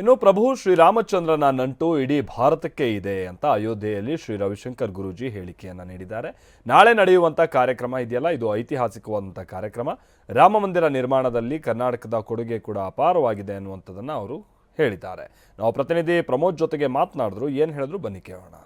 ಇನ್ನು ಪ್ರಭು ಶ್ರೀರಾಮಚಂದ್ರನ ನಂಟು ಇಡೀ ಭಾರತಕ್ಕೆ ಇದೆ ಅಂತ ಅಯೋಧ್ಯೆಯಲ್ಲಿ ಶ್ರೀ ರವಿಶಂಕರ್ ಗುರೂಜಿ ಹೇಳಿಕೆಯನ್ನ ನೀಡಿದ್ದಾರೆ. ನಾಳೆ ನಡೆಯುವಂಥ ಕಾರ್ಯಕ್ರಮ ಇದೆಯಲ್ಲ, ಇದು ಐತಿಹಾಸಿಕವಾದಂಥ ಕಾರ್ಯಕ್ರಮ. ರಾಮ ಮಂದಿರ ನಿರ್ಮಾಣದಲ್ಲಿ ಕರ್ನಾಟಕದ ಕೊಡುಗೆ ಕೂಡ ಅಪಾರವಾಗಿದೆ ಅನ್ನುವಂಥದ್ದನ್ನು ಅವರು ಹೇಳಿದ್ದಾರೆ. ನಾವು ಪ್ರತಿನಿಧಿ ಪ್ರಮೋದ್ ಜೊತೆಗೆ ಮಾತನಾಡಿದ್ರು, ಏನು ಹೇಳಿದ್ರು, ಬನ್ನಿ ಕೇಳೋಣ.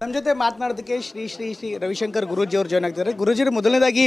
ನಮ್ಮ ಜೊತೆ ಮಾತನಾಡೋದಕ್ಕೆ ಶ್ರೀ ಶ್ರೀ ಶ್ರೀ ರವಿಶಂಕರ್ ಗುರೂಜಿ ಅವರು ಜಾಯ್ನ್ ಆಗ್ತಾರೆ ಗುರೂಜಿರು ಮೊದಲನೇದಾಗಿ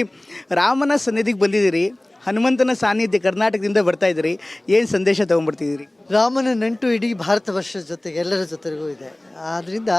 ರಾಮನ ಸನ್ನಿಧಿಗೆ ಬಂದಿದ್ದೀರಿ. ಹನುಮಂತನ ಸಾನ್ನಿಧ್ಯ ಕರ್ನಾಟಕದಿಂದ ಬರ್ತಾ ಇದ್ದೀರಿ. ಏನು ಸಂದೇಶ ತೊಗೊಂಡ್ಬರ್ತಿದ್ದೀರಿ ರಾಮನ ನಂಟು ಇಡೀ ಭಾರತ ವರ್ಷದ ಜೊತೆಗೆ ಎಲ್ಲರ ಜೊತೆಗೂ ಇದೆ. ಆದ್ದರಿಂದ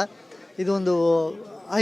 ಇದೊಂದು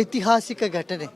ಐತಿಹಾಸಿಕ ಘಟನೆ.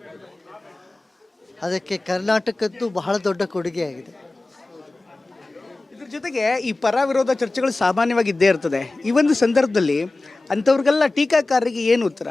ಅದಕ್ಕೆ ಕರ್ನಾಟಕದ್ದು ಬಹಳ ದೊಡ್ಡ ಕೊಡುಗೆಯಾಗಿದೆ. ಇದ್ರ ಜೊತೆಗೆ ಈ ಪರ ವಿರೋಧ ಚರ್ಚೆಗಳು ಸಾಮಾನ್ಯವಾಗಿ ಇದ್ದೇ ಇರ್ತದೆ. ಈ ಒಂದು ಸಂದರ್ಭದಲ್ಲಿ ಅಂಥವ್ರಿಗೆಲ್ಲ ಟೀಕಾಕಾರರಿಗೆ ಏನು ಉತ್ತರ?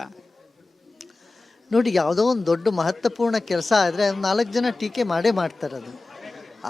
ನೋಡಿ, ಯಾವುದೋ ಒಂದು ದೊಡ್ಡ ಮಹತ್ವಪೂರ್ಣ ಕೆಲಸ ಆದರೆ ನಾಲ್ಕು ಜನ ಟೀಕೆ ಮಾಡೇ ಮಾಡ್ತಾರೆ ಅದು.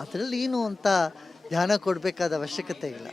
ಅದರಲ್ಲಿ ಏನು ಅಂತ ಧ್ಯಾನ ಕೊಡಬೇಕಾದ ಅವಶ್ಯಕತೆ ಇಲ್ಲ.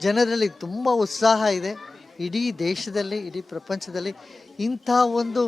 ಜನರಲ್ಲಿ ತುಂಬ ಉತ್ಸಾಹ ಇದೆ. ಇಡೀ ದೇಶದಲ್ಲಿ, ಇಡೀ ಪ್ರಪಂಚದಲ್ಲಿ ಇಂಥ ಒಂದು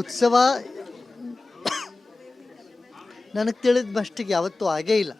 ಉತ್ಸವ ನನಗೆ ತಿಳಿದ ಮಷ್ಟಿಗೆ ಯಾವತ್ತೂ ಆಗೇ ಇಲ್ಲ.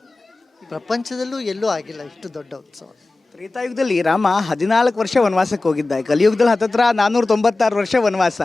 ಪ್ರಪಂಚದಲ್ಲೂ ಎಲ್ಲೂ ಆಗಿಲ್ಲ ಇಷ್ಟು ದೊಡ್ಡ ಉತ್ಸವ. ತ್ರೇತಾಯುಗದಲ್ಲಿ ರಾಮ ಹದಿನಾಲ್ಕು ವರ್ಷ ವನವಾಸಕ್ಕೆ ಹೋಗಿದ್ದ ಕಲಿಯುಗದಲ್ಲಿ ಹತ್ತತ್ರ ನಾನ್ನೂರ ತೊಂಬತ್ತಾರು ವರ್ಷ ವನವಾಸ.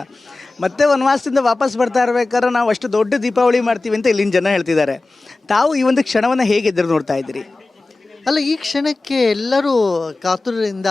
ಮತ್ತೆ ವನವಾಸದಿಂದ ವಾಪಸ್ ಬರ್ತಾ ಇರ್ಬೇಕಾದ್ರೆ ನಾವು ಅಷ್ಟು ದೊಡ್ಡ ದೀಪಾವಳಿ ಮಾಡ್ತೀವಿ ಅಂತ ಇಲ್ಲಿನ ಜನ ಹೇಳ್ತಿದ್ದಾರೆ. ತಾವು ಈ ಒಂದು ಕ್ಷಣವನ್ನು ಹೇಗೆ ಎದುರು ನೋಡ್ತಾ ಇದ್ದೀರಿ? ಅಲ್ಲ, ಈ ಕ್ಷಣಕ್ಕೆ ಎಲ್ಲರೂ ಕಾತುರದಿಂದ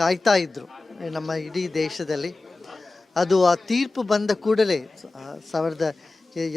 ಕಾಯ್ತಾ ಇದ್ರು ನಮ್ಮ ಇಡೀ ದೇಶದಲ್ಲಿ. ಅದು ಆ ತೀರ್ಪು ಬಂದ ಕೂಡಲೇ ಸಾವಿರದ,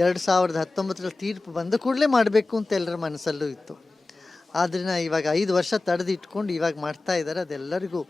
ಎರಡು ಸಾವಿರದ ಹತ್ತೊಂಬತ್ತರಲ್ಲಿ ತೀರ್ಪು ಬಂದ ಕೂಡಲೇ ಮಾಡಬೇಕು ಅಂತ ಎಲ್ಲರ ಮನಸ್ಸಲ್ಲೂ ಇತ್ತು. ಆದ್ದರಿಂದ ಇವಾಗ ಐದು ವರ್ಷ ತಡೆದಿಟ್ಕೊಂಡು ಇವಾಗ ಮಾಡ್ತಾ ಇದ್ದಾರೆ. ಅದೆಲ್ಲರಿಗೂ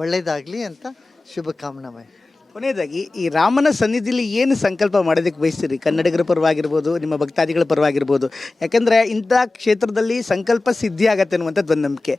ಒಳ್ಳೆಯದಾಗಲಿ ಅಂತ ಶುಭಕಾಮನಾಮಯ ಕೊನೆಯದಾಗಿ ಈ ರಾಮನ ಸನ್ನಿಧಿಯಲ್ಲಿ ಏನು ಸಂಕಲ್ಪ ಮಾಡೋದಕ್ಕೆ ಬಯಸ್ತೀರಿ? ಕನ್ನಡಿಗರ ಪರವಾಗಿರ್ಬೋದು ನಿಮ್ಮ ಭಕ್ತಾದಿಗಳ ಪರವಾಗಿರ್ಬೋದು. ಯಾಕಂದರೆ ಇಂಥ ಕ್ಷೇತ್ರದಲ್ಲಿ ಸಂಕಲ್ಪ ಸಿದ್ಧಿ ಆಗತ್ತೆ ಅನ್ನುವಂಥದ್ದು ಒಂದು ನಂಬಿಕೆ.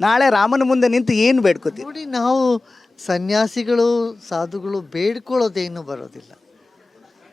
ನಾಳೆ ರಾಮನ ಮುಂದೆ ನಿಂತು ಏನು ಬೇಡ್ಕೋತೀವಿ ನೋಡಿ ನಾವು ಸನ್ಯಾಸಿಗಳು ಸಾಧುಗಳು ಬೇಡ್ಕೊಳ್ಳೋದೇನು ಬರೋದಿಲ್ಲ.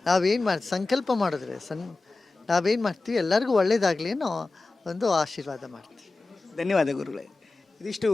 ನಾವೇನು ಮಾಡಿ ಸಂಕಲ್ಪ ಮಾಡಿದ್ರೆ ಸನ್ ನಾವೇನು ಮಾಡ್ತೀವಿ? ಎಲ್ಲರಿಗೂ ಒಳ್ಳೆಯದಾಗಲಿ ಅನ್ನೋ ಒಂದು ಆಶೀರ್ವಾದ ಮಾಡ್ತೀವಿ. ಧನ್ಯವಾದ ಗುರುಗಳೇ. ಇದಿಷ್ಟು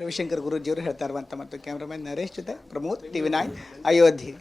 ರವಿಶಂಕರ್ ಗುರೂಜಿಯವರು ಹೇಳ್ತಾ ಇರುವಂಥ ಮತ್ತು ಕ್ಯಾಮ್ರಾಮನ್ ನರೇಶ್ ಜೊತೆ Pramod T V nine Ayodhya.